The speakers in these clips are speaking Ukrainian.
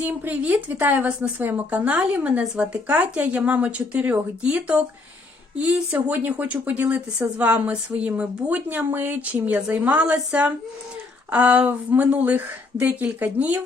Всім привіт! Вітаю вас на своєму каналі. Мене звати Катя, я мама чотирьох діток. І сьогодні хочу поділитися з вами своїми буднями, чим я займалася в минулих декілька днів.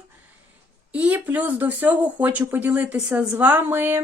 І плюс до всього хочу поділитися з вами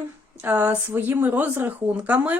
своїми розрахунками.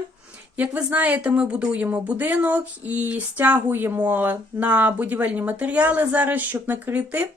Як ви знаєте, ми будуємо будинок і стягуємо на будівельні матеріали зараз, щоб накрити.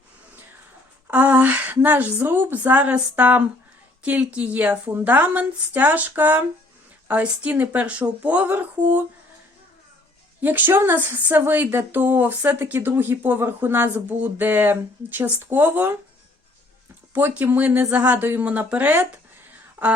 А, наш зруб зараз там тільки є фундамент, стяжка, стіни першого поверху. Якщо в нас все вийде, то все-таки другий поверх у нас буде частково. Поки ми не загадуємо наперед,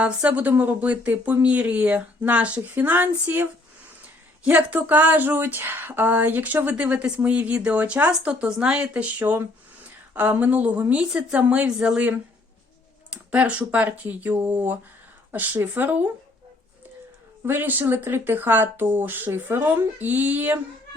все будемо робити по мірі наших фінансів. Як то кажуть, якщо ви дивитесь мої відео часто, то знаєте, що минулого місяця ми взяли першу партію шиферу. Вирішили крити хату шифером, і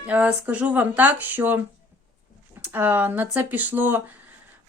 е, скажу вам так, що е, на це пішло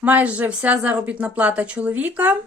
майже вся заробітна плата чоловіка.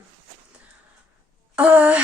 Е,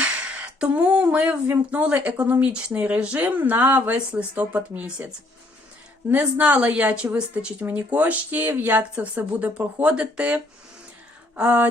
тому ми ввімкнули економічний режим на весь листопад місяць. Не знала я, чи вистачить мені коштів, як це все буде проходити.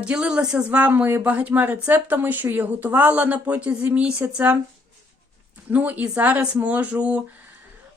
Ділилася з вами багатьма рецептами, що я готувала на протязі місяця. Ну і зараз можу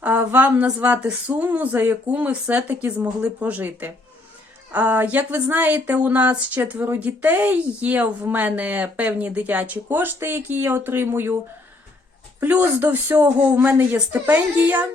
вам назвати суму, за яку ми все-таки змогли прожити. Як ви знаєте, у нас четверо дітей, є в мене певні дитячі кошти, які я отримую. Плюс до всього в мене є стипендія.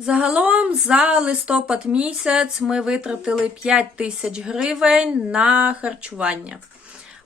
Загалом за листопад місяць ми витратили 5 тисяч гривень на харчування.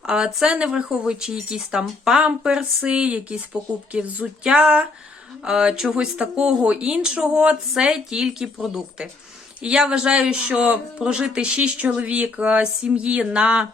А Це не враховуючи якісь там памперси, якісь покупки взуття, чогось такого іншого, це тільки продукти. І я вважаю, що прожити 6 чоловік сім'ї на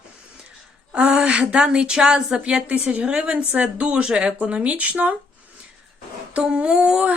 даний час за 5 тисяч гривень це дуже економічно. Тому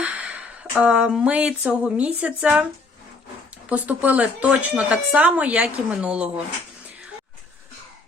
ми цього місяця поступили точно так само, як і минулого.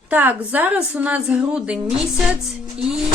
Так, зараз у нас грудень місяць, і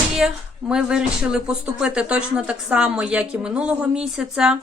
ми вирішили поступити точно так само, як і минулого місяця.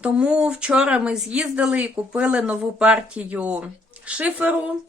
Тому вчора ми з'їздили і купили нову партію шиферу.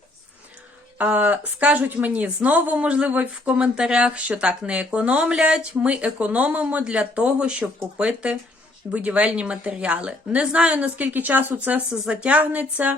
Скажуть мені знову, можливо, в коментарях, що так не економлять. Ми економимо для того, щоб купити будівельні матеріали. Не знаю, наскільки часу це все затягнеться.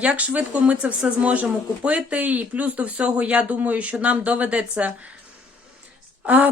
Як швидко ми це все зможемо купити, і плюс до всього, я думаю, що нам доведеться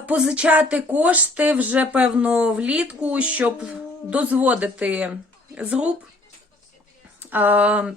позичати кошти вже, певно, влітку, щоб дозводити зруб.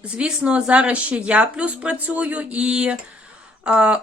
Звісно, зараз ще я плюс працюю і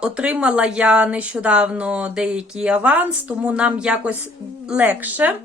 отримала я нещодавно деякий аванс, тому нам якось легше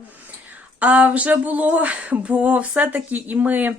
а, вже було, бо все-таки і ми.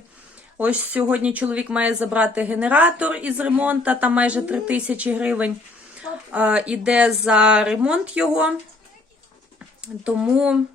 Ось сьогодні чоловік має забрати генератор із ремонту, там майже 3 тисячі гривень а, іде за ремонт його. Тому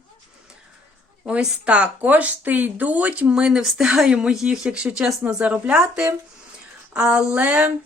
ось так, кошти йдуть, ми не встигаємо їх, якщо чесно, заробляти. Але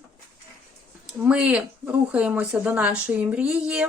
ми рухаємося до нашої мрії.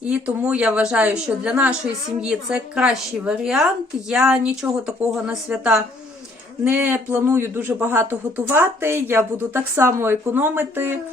І тому я вважаю, що для нашої сім'ї це кращий варіант. Я нічого такого на свята не планую дуже багато готувати. Я буду так само економити,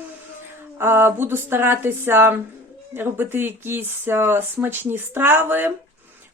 буду старатися робити якісь смачні страви.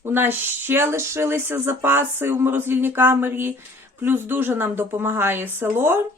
У нас ще лишилися запаси у морозильній камері, плюс дуже нам допомагає село.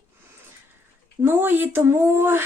Ну і тому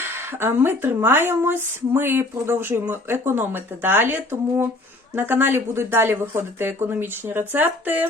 ми тримаємось, ми продовжуємо економити далі. Тому на каналі будуть далі виходити економічні рецепти.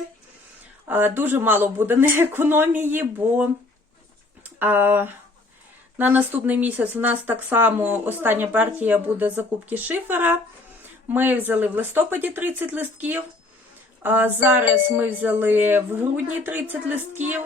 Дуже мало буде не економії, бо на наступний місяць у нас так само остання партія буде закупки шифера. Ми взяли в листопаді 30 листків. Зараз ми взяли в грудні 30 листків.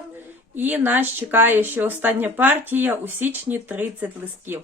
І нас чекає ще остання партія у січні 30 листків.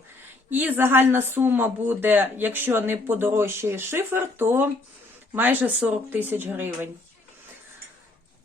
І загальна сума буде, якщо не подорожчає шифер, то майже 40 тисяч гривень.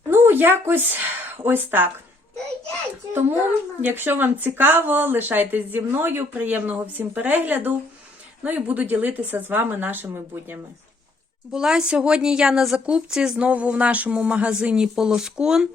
Ну, якось ось так. Тому, якщо вам цікаво, лишайтесь зі мною. Приємного всім перегляду. Ну і буду ділитися з вами нашими буднями. Була сьогодні я на закупці знову в нашому магазині Полоскун.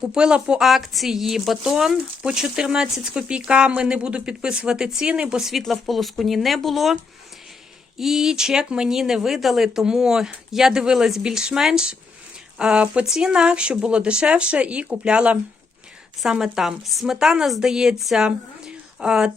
Купила по акції батон по 14 з копійками. Не буду підписувати ціни, бо світла в полоскуні не було. І чек мені не видали, тому я дивилась більш-менш по цінах, щоб було дешевше, і купляла саме там. Сметана, здається,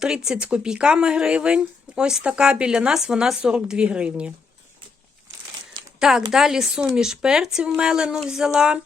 30 з копійками гривень. Ось така біля нас вона 42 гривні. Так, далі суміш перців мелену взяла.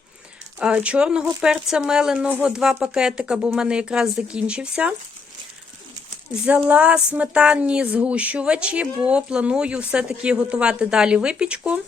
Чорного перця меленого, два пакетика, бо в мене якраз закінчився. Взяла сметанні згущувачі, бо планую все-таки готувати далі випічку.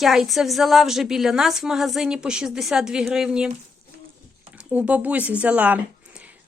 Яйця взяла вже біля нас в магазині по 62 гривні. У бабусь взяла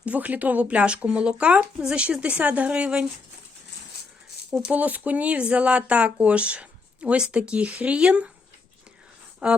2-літрову пляшку молока за 60 гривень. У полоскуні взяла також ось такий хрін.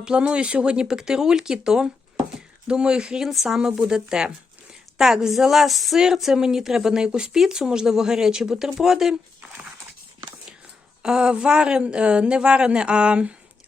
Планую сьогодні пекти рульки, то думаю, хрін саме буде те. Так, взяла сир, це мені треба на якусь піцу, можливо, гарячі бутерброди. Варен, е, не варене, а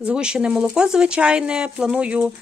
згущене молоко звичайне. Планую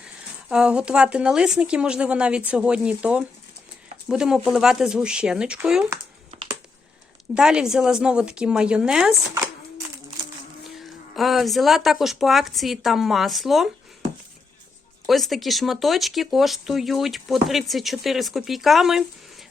а, готувати налисники, можливо, навіть сьогодні, то будемо поливати згущеночкою. Далі взяла знову такий майонез. Взяла також по акції там масло. Ось такі шматочки коштують по 34 з копійками.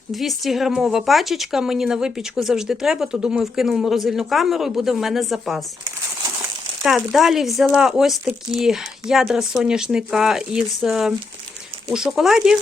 200 грамова пачечка. Мені на випічку завжди треба, то думаю, вкину в морозильну камеру і буде в мене запас. Так, далі взяла ось такі ядра соняшника із е, у шоколаді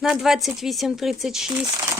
на 28,36.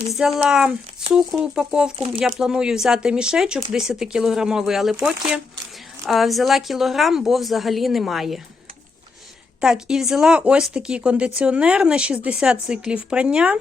Взяла цукру упаковку. Я планую взяти мішечок 10-кілограмовий, але поки взяла кілограм, бо взагалі немає. Так, і взяла ось такий кондиціонер на 60 циклів прання.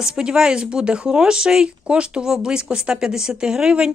Сподіваюсь, буде хороший. Коштував близько 150 гривень.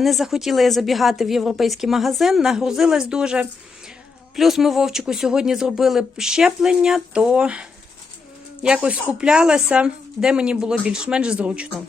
Не захотіла я забігати в європейський магазин, нагрузилась дуже. Плюс ми Вовчику сьогодні зробили щеплення, то якось скуплялася, де мені було більш-менш зручно.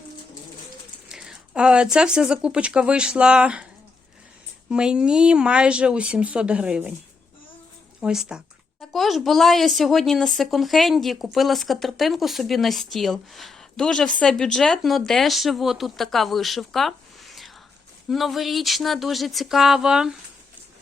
Ця вся закупочка вийшла мені майже у 700 гривень. Ось так. Також була я сьогодні на секонд-хенді, купила скатертинку собі на стіл. Дуже все бюджетно, дешево. Тут така вишивка. Новорічна, дуже цікава.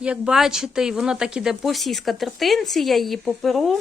Як бачите, і воно так іде по всій скатертинці, я її поперу.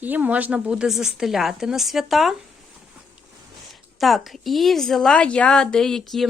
І можна буде застеляти на свята. Так, і взяла я деякі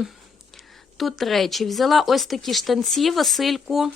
тут речі. Взяла ось такі штанці, Васильку,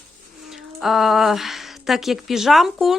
а, так як піжамку.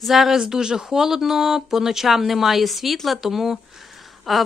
Зараз дуже холодно, по ночам немає світла, тому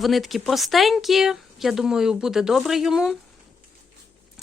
вони такі простенькі. Я думаю, буде добре йому.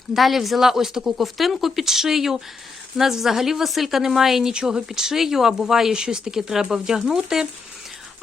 Далі взяла ось таку ковтинку під шию. У нас взагалі Василька немає нічого під шию, а буває щось таке треба вдягнути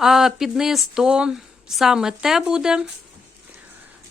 а під низ, то саме те буде.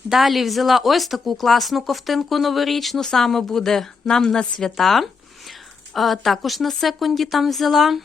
Далі взяла ось таку класну ковтинку новорічну, саме буде нам на свята. А, також на секунді там взяла.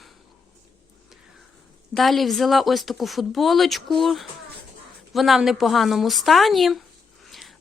Далі взяла ось таку футболочку. Вона в непоганому стані.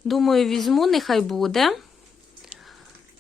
Думаю, візьму, нехай буде.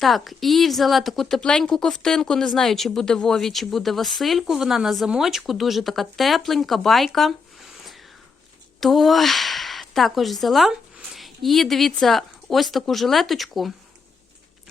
Так, і взяла таку тепленьку ковтинку. Не знаю, чи буде Вові, чи буде Васильку. Вона на замочку, дуже така тепленька, байка. То також взяла. І дивіться, ось таку жилеточку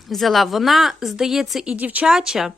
взяла. Вона, здається, і дівчача,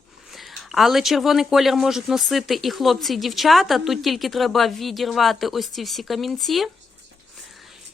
але червоний колір можуть носити і хлопці, і дівчата. Тут тільки треба відірвати ось ці всі камінці.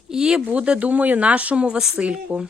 І буде, думаю, нашому Васильку.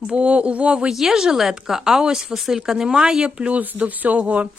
Бо у Вови є жилетка, а ось Василька немає. Плюс до всього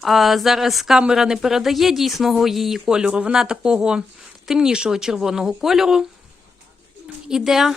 а, зараз камера не передає дійсного її кольору. Вона такого темнішого червоного кольору іде.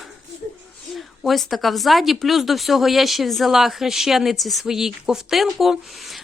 Ось така взаді. Плюс до всього я ще взяла хрещениці своїй ковтинку,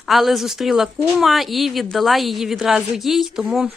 але зустріла кума і віддала її відразу їй. Тому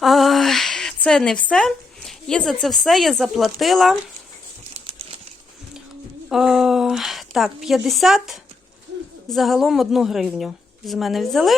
а, це не все. І за це все я заплатила. А, так, 50 загалом одну гривню з мене взяли.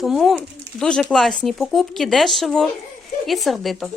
Тому дуже класні покупки, дешево і сердито.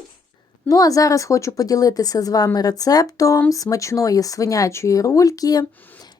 Ну, а зараз хочу поділитися з вами рецептом смачної свинячої рульки.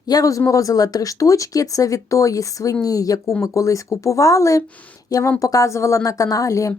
Я розморозила три штучки. Це від тої свині, яку ми колись купували. Я вам показувала на каналі.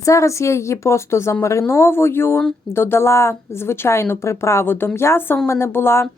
Зараз я її просто замариновую, додала звичайну приправу до м'яса в мене була,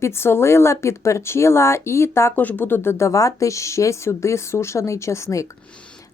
підсолила, підперчила і також буду додавати ще сюди сушений часник.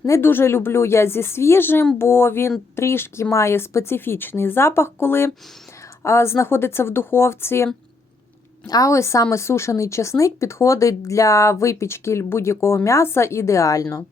Не дуже люблю я зі свіжим, бо він трішки має специфічний запах, коли знаходиться в духовці. А ось саме сушений часник підходить для випічки будь-якого м'яса ідеально.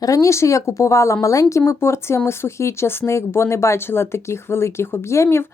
Раніше я купувала маленькими порціями сухий часник, бо не бачила таких великих об'ємів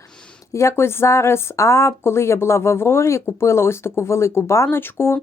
якось зараз. А коли я була в Аврорі, купила ось таку велику баночку.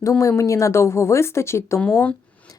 Думаю, мені надовго вистачить, тому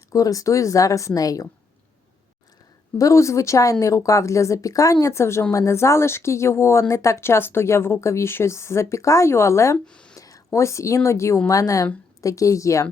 користуюсь зараз нею. Беру звичайний рукав для запікання, це вже в мене залишки його. Не так часто я в рукаві щось запікаю, але ось іноді у мене таке є.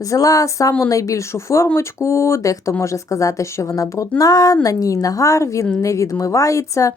Взяла саму найбільшу формочку, дехто може сказати, що вона брудна, на ній нагар, він не відмивається.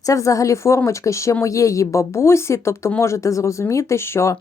Це взагалі формочка ще моєї бабусі, тобто можете зрозуміти, що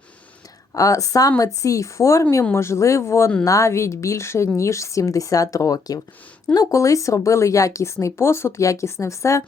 саме цій формі, можливо, навіть більше, ніж 70 років. Ну, колись робили якісний посуд, якісне все.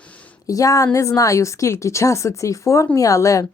Я не знаю, скільки часу цій формі, але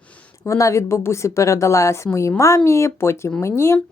вона від бабусі передалась моїй мамі, потім мені.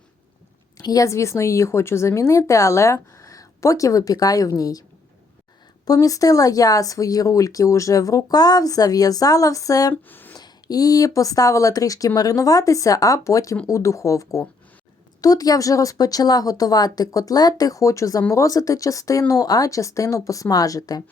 Я, звісно, її хочу замінити, але поки випікаю в ній. Помістила я свої рульки уже в рукав, зав'язала все і поставила трішки маринуватися, а потім у духовку. Тут я вже розпочала готувати котлети, хочу заморозити частину, а частину посмажити.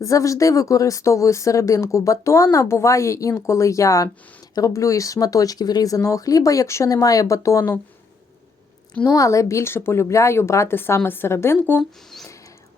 Завжди використовую серединку батона. Буває інколи я роблю із шматочків різаного хліба, якщо немає батону. Ну, але більше полюбляю брати саме серединку.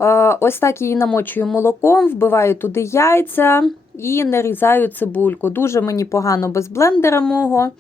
Е, Ось так її намочую молоком, вбиваю туди яйця і нарізаю цибульку. Дуже мені погано без блендера мого.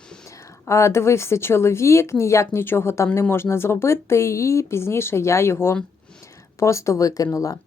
Дивився чоловік, ніяк нічого там не можна зробити, і пізніше я його просто викинула.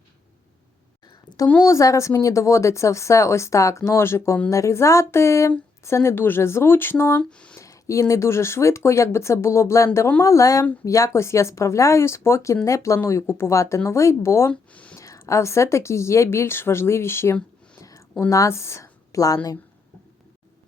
Тому зараз мені доводиться все ось так ножиком нарізати. Це не дуже зручно і не дуже швидко, як би це було блендером, але якось я справляюсь, поки не планую купувати новий, бо все-таки є більш важливіші у нас плани.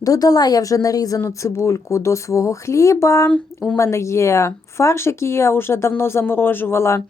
Додала я вже нарізану цибульку до свого хліба. У мене є фарш, який я вже давно заморожувала.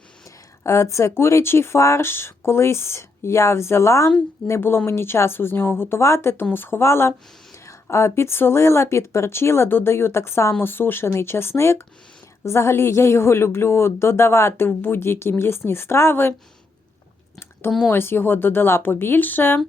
Е, Це курячий фарш. Колись я взяла, не було мені часу з нього готувати, тому сховала. Підсолила, підперчила, додаю так само сушений часник. Взагалі, я його люблю додавати в будь-які м'ясні страви, тому ось його додала побільше.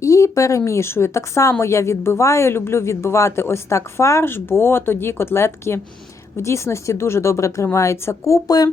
І перемішую. Так само я відбиваю, люблю відбивати ось так фарш, бо тоді котлетки в дійсності дуже добре тримаються купи.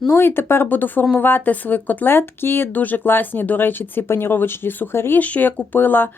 Ну і тепер буду формувати свої котлетки. Дуже класні, до речі, ці паніровочні сухарі, що я купила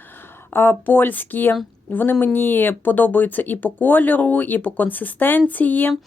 польські. Вони мені подобаються і по кольору, і по консистенції.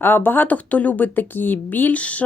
Багато хто любить такі більш,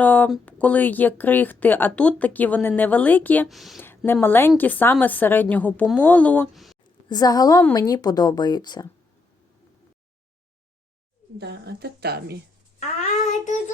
коли є крихти, а тут такі вони невеликі, не маленькі, саме середнього помолу. Загалом мені подобаються. Да, а це тамі. А тут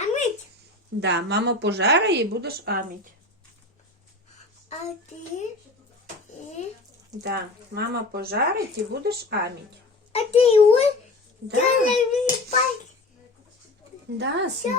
амить, Да, мама пожарить і будеш аміть. а ти і Да, мама пожарить і будеш аміть. а ти ось Да, да, синок.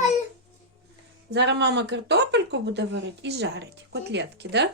Зараз мама картопельку буде варити і жарить. Котлетки, да?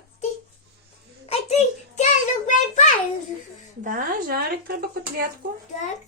А ти телевізор. Да, жарить треба котлетку. Так.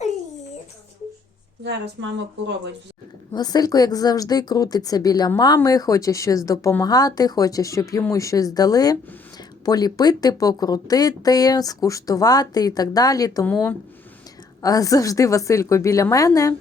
Зараз мама поробить. Василько, як завжди, крутиться біля мами, хоче щось допомагати, хоче, щоб йому щось дали, поліпити, покрутити, скуштувати і так далі. Тому завжди Василько біля мене.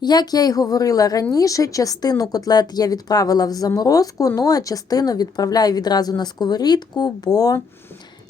Як я й говорила раніше, частину котлет я відправила в заморозку, ну а частину відправляю відразу на сковорідку, бо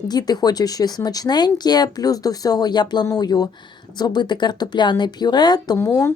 Діти хочуть щось смачненьке. Плюс до всього я планую зробити картопляне пюре, тому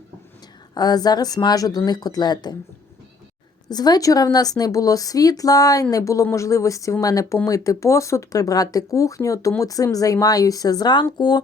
е, зараз смажу до них котлети. З вечора в нас не було світла, не було можливості в мене помити посуд, прибрати кухню, тому цим займаюся зранку.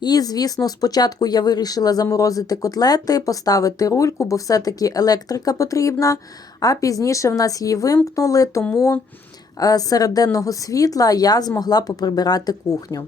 І, звісно, спочатку я вирішила заморозити котлети, поставити рульку, бо все-таки електрика потрібна. А пізніше в нас її вимкнули, тому е, серед денного світла я змогла поприбирати кухню.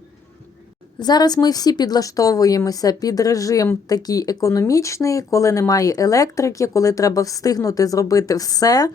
Зараз ми всі підлаштовуємося під режим такий економічний, коли немає електрики, коли треба встигнути зробити все,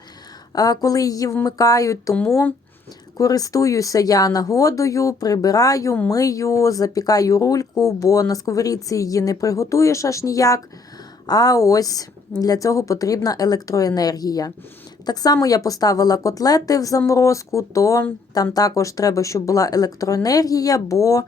коли її вмикають. Тому користуюся я нагодою, прибираю, мию, запікаю рульку, бо на сковорідці її не приготуєш аж ніяк. А ось для цього потрібна електроенергія. Так само я поставила котлети в заморозку, то там також треба, щоб була електроенергія, бо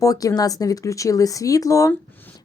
поки в нас не відключили світло,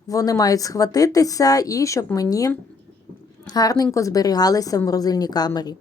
вони мають схватитися і щоб мені гарненько зберігалися в морозильній камері.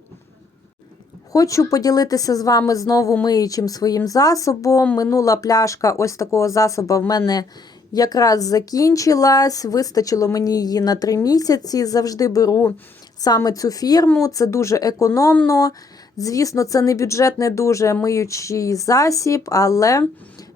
Хочу поділитися з вами знову миючим своїм засобом. Минула пляшка ось такого засобу в мене якраз закінчилась. Вистачило мені її на 3 місяці. Завжди беру саме цю фірму. Це дуже економно. Звісно, це не бюджетний дуже миючий засіб, але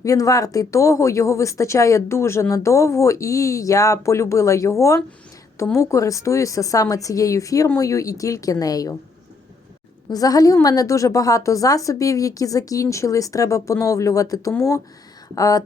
він вартий того, його вистачає дуже надовго, і я полюбила його, тому користуюся саме цією фірмою і тільки нею. Взагалі, в мене дуже багато засобів, які закінчились, треба поновлювати, тому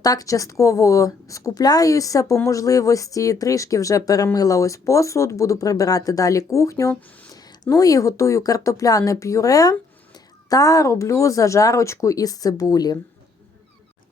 так частково скупляюся по можливості. Трішки вже перемила ось посуд, буду прибирати далі кухню. Ну і готую картопляне пюре та роблю зажарочку із цибулі.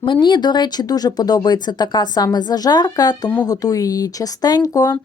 Мені, до речі, дуже подобається така саме зажарка, тому готую її частенько.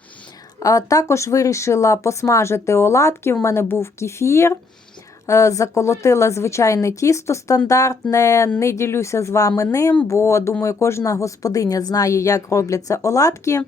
Також вирішила посмажити оладки. У мене був кефір. Е, Заколотила звичайне тісто стандартне. Не ділюся з вами ним, бо думаю, кожна господиня знає, як робляться оладки.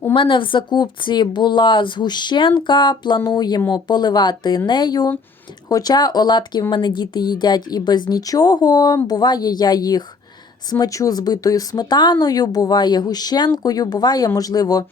У мене в закупці була згущенка, плануємо поливати нею. Хоча оладки в мене діти їдять і без нічого. Буває, я їх смачу збитою сметаною, буває гущенкою, буває, можливо,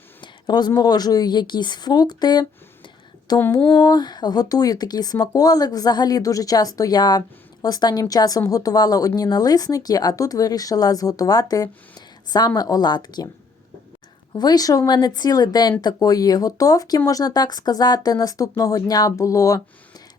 розморожую якісь фрукти. Тому готую такий смаколик. Взагалі, дуже часто я останнім часом готувала одні налисники, а тут вирішила зготувати саме оладки. Вийшов в мене цілий день такої готовки, можна так сказати. Наступного дня було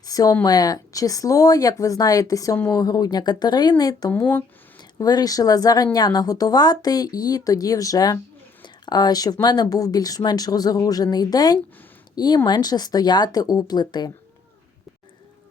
7 число, як ви знаєте, 7 грудня Катерини, тому вирішила зарання наготувати і тоді вже, щоб в мене був більш-менш розгружений день і менше стояти у плити.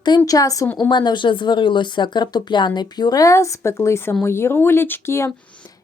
Тим часом у мене вже зварилося картопляне пюре, спеклися мої рулечки.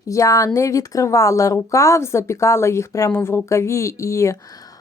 Я не відкривала рукав, запікала їх прямо в рукаві і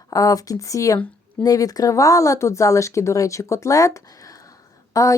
а, в кінці не відкривала. Тут залишки, до речі, котлет.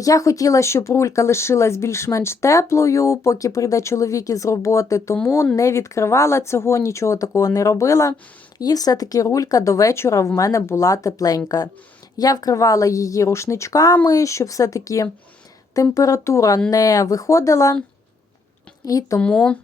Я хотіла, щоб рулька лишилась більш-менш теплою, поки прийде чоловік із роботи, тому не відкривала цього, нічого такого не робила. І все-таки рулька до вечора в мене була тепленька. Я вкривала її рушничками, щоб все-таки температура не виходила. І тому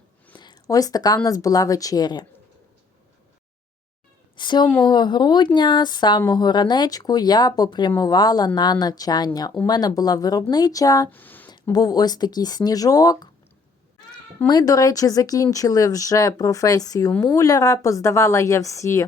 ось така в нас була вечеря. 7 грудня, з самого ранечку, я попрямувала на навчання. У мене була виробнича, був ось такий сніжок. Ми, до речі, закінчили вже професію муляра, поздавала я всі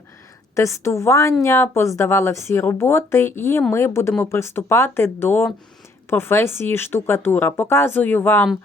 тестування, поздавала всі роботи, і ми будемо приступати до професії штукатура. Показую вам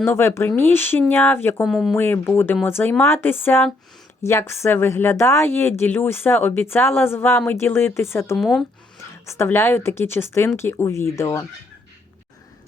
нове приміщення, в якому ми будемо займатися, як все виглядає. Ділюся, обіцяла з вами ділитися, тому вставляю такі частинки у відео.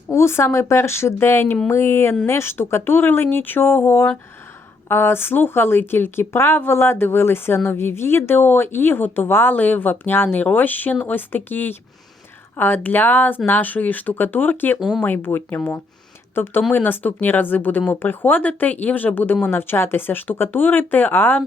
У самий перший день ми не штукатурили нічого, слухали тільки правила, дивилися нові відео і готували вапняний розчин ось такий для нашої штукатурки у майбутньому. Тобто ми наступні рази будемо приходити і вже будемо навчатися штукатурити, а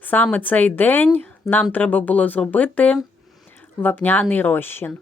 саме цей день нам треба було зробити вапняний розчин.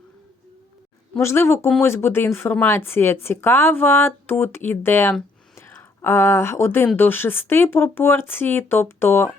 Можливо, комусь буде інформація цікава. Тут іде 1 до 6 пропорції, тобто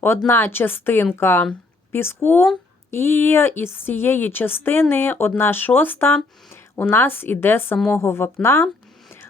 одна частинка піску, і із цієї частини одна шоста у нас іде самого вапна.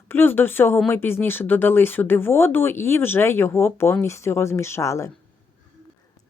Плюс до всього ми пізніше додали сюди воду і вже його повністю розмішали.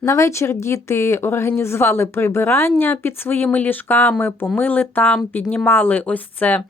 На вечір діти організували прибирання під своїми ліжками, помили там, піднімали ось це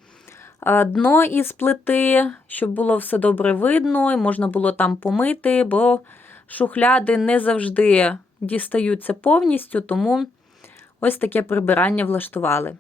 е, дно із плити, щоб було все добре видно, і можна було там помити, бо шухляди не завжди дістаються повністю, тому ось таке прибирання влаштували.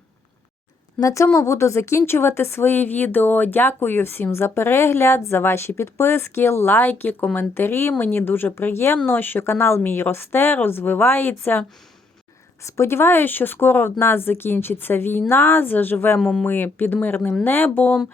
На цьому буду закінчувати своє відео. Дякую всім за перегляд, за ваші підписки, лайки, коментарі. Мені дуже приємно, що канал мій росте, розвивається. Сподіваюся, що скоро в нас закінчиться війна, заживемо ми під мирним небом,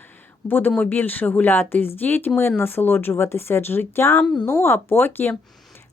будемо більше гуляти з дітьми, насолоджуватися життям. Ну а поки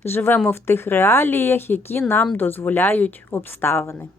живемо в тих реаліях, які нам дозволяють обставини.